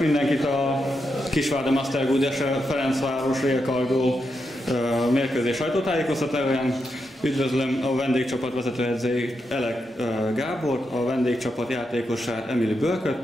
mindenkit a Kisvárda Mastergood és a Ferencváros Rélkargó mérkőzés sajtótájékoztatóján. Üdvözlöm a vendégcsapat vezetőedzőjét Elek Gábor, a vendégcsapat játékosát Emily Bölköt,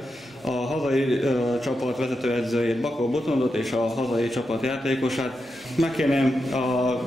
a hazai csapat vezetőedzőjét Bakó Botondot és a hazai csapat játékosát. Megkérném a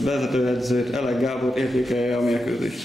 vezetőedzőt Elek Gábor értékelje a mérkőzést.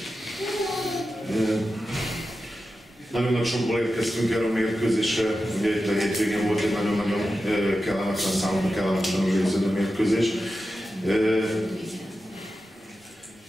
Nagyon nagy sokból érkeztünk erre a mérkőzésre, ugye itt a hétvégén volt egy nagyon-nagyon kellemetlen számomra kellemetlen érződő mérkőzés.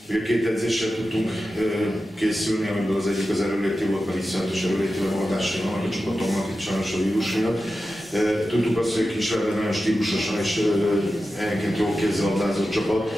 Ugye két edzéssel tudtunk készülni, amiből az egyik az erőléti volt, mert iszonyatos erőléti megoldásai vannak a csapatomnak itt sajnos a vírus miatt. Tudtuk azt, hogy Kisvárda nagyon stílusosan és helyenként jól kézzelabdázott csapat,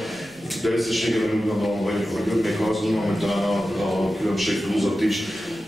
de összességében úgy gondolom, hogy, hogy még ha azt gondolom, hogy talán a, a különbség túlzott is,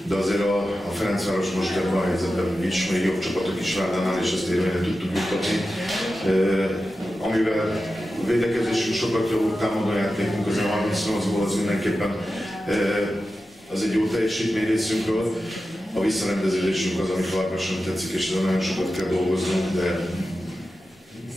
de azért a, a Ferencváros most ebben a helyzetben is még jobb csapatok is Várdánál, és ezt érvényre tudtuk juttatni. E, amivel védekezésünk sokat javult, támadójátékunk azért 38 gól az mindenképpen e, az egy jó teljesítmény részünkről. A visszarendeződésünk az, ami farkasan tetszik, és ezen nagyon sokat kell dolgoznunk, de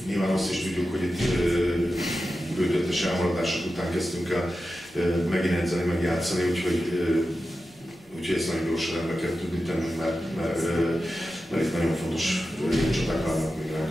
nyilván azt is tudjuk, hogy itt bődöttes elmaradások után kezdtünk el megint edzeni, meg játszani, úgyhogy Úgyhogy ezt nagyon gyorsan rendbe kell tudni tenni, mert, mert, mert itt nagyon fontos csaták állnak még rá.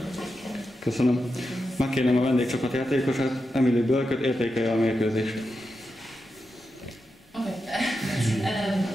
Köszönöm. Megkérném a vendégcsapat játékosát, Emily Bölköt, értékelje a mérkőzést. Okay. um,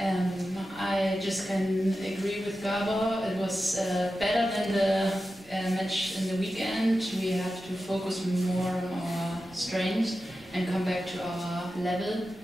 um, I just can agree with Gaba. It was uh, better than the uh, match in the weekend. We have to focus more on our strengths and come back to our level.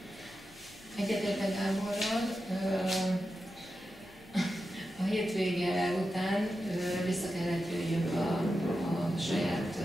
Egyetértek Gáborral. A hétvége után vissza kellett jöjjünk a, a saját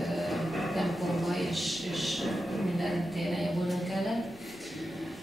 tempóba, és, és minden téren javulnunk kellett.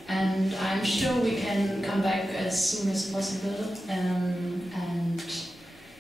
And I'm sure we can come back as soon as possible. Um, and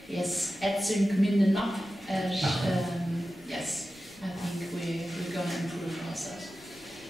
yes, edzünk minden nap. And um, yes, I think we, we're going to improve ourselves.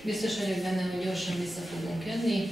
Biztos vagyok benne, hogy gyorsan vissza fogunk jönni,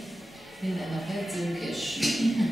minden nap edzünk, és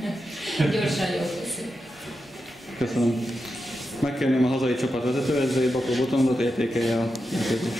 gyorsan jól köszönjük. Köszönöm. Megkérném a hazai csapat vezetőedzőjét, Bakó Botondot értékelje a játékos.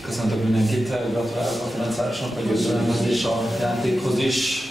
Köszöntök mindenkit, gratulálok a Ferencvárosnak a győzelemhez és a játékhoz is.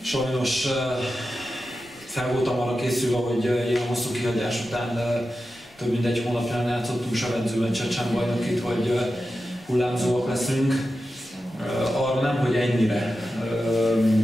Sajnos fel voltam arra készülve, hogy ilyen hosszú kihagyás után több mint egy hónapja nem játszottunk se Venzőmencset, sem bajnokit, hogy hullámzóak leszünk. Nem, hogy ennyire.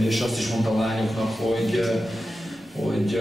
És azt is mondtam a lányoknak, hogy, hogy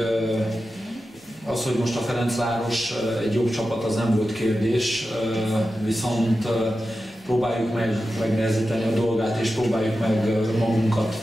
az, hogy most a Ferencváros egy jobb csapat, az nem volt kérdés, viszont próbáljuk meg megnehezíteni a dolgát, és próbáljuk meg magunkat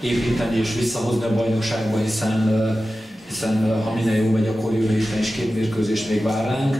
építeni és visszahozni a bajnokságba, hiszen hiszen ha minden jó megy, akkor jövő héten is két mérkőzés még vár ránk.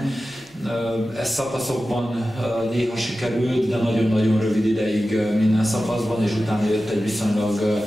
Ez szakaszokban néha sikerült, de nagyon-nagyon rövid ideig minden szakaszban, és utána jött egy viszonylag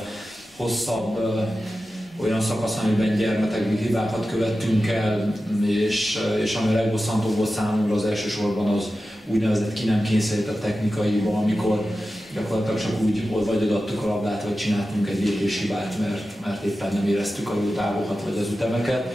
hosszabb olyan szakasz, amiben gyermetek hibákat követtünk el, és, és ami a legbosszantóbb volt számomra az elsősorban az úgynevezett ki nem kényszerített technikaiban, amikor gyakorlatilag csak úgy vagy adtuk a labdát, vagy csináltunk egy lépéshibát, mert, mert éppen nem éreztük a távokat vagy az ütemeket.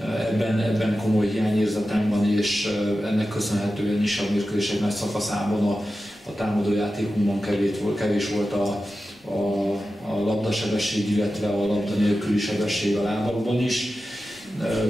Ebben, ebben komoly hiányérzetem van, és ennek köszönhetően is a mérkőzés egy nagy szakaszában a, a támadójátékunkban kevés kevés volt a, a, a labdasebesség, illetve a labda nélküli sebesség a lábakban is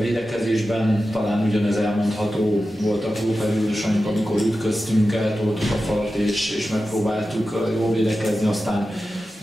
védekezésben talán ugyanez elmondható volt a periódusunk, amikor ütköztünk, eltoltuk a falat és, és megpróbáltuk jól védekezni, aztán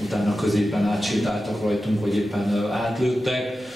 utána középen átsétáltak rajtunk, vagy éppen átlőttek.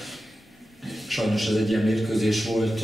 Sajnos ez egy ilyen mérkőzés volt,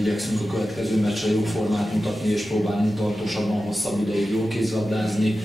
igyekszünk a következő meccsre jó formát mutatni és próbálunk tartósabban, hosszabb ideig jól kézlabdázni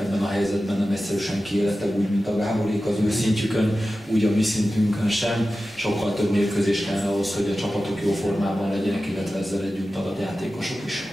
ebben a helyzetben nem egyszerűen kiéletek úgy, mint a Gáborék az ő szintjükön, úgy a mi szintünkön sem. Sokkal több mérkőzés kellene ahhoz, hogy a csapatok jó formában legyenek, illetve ezzel együtt játékosok is.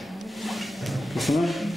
Köszönöm.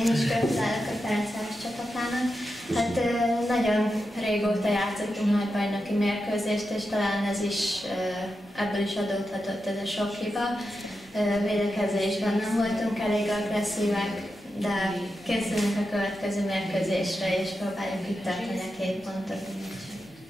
Én is gratulálok a Ferencváros csapatának. Hát nagyon régóta játszottunk nagy bajnoki mérkőzést, és talán ez is, ebből is adódhatott ez a sok hiba. Védekezésben nem voltunk elég agresszívek, de készülünk a következő mérkőzésre, és próbáljuk itt tartani a két pontot.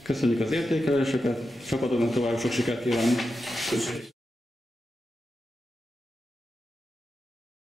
Köszönjük az értékeléseket, csapatoknak tovább sok sikert kívánunk! Köszönjük.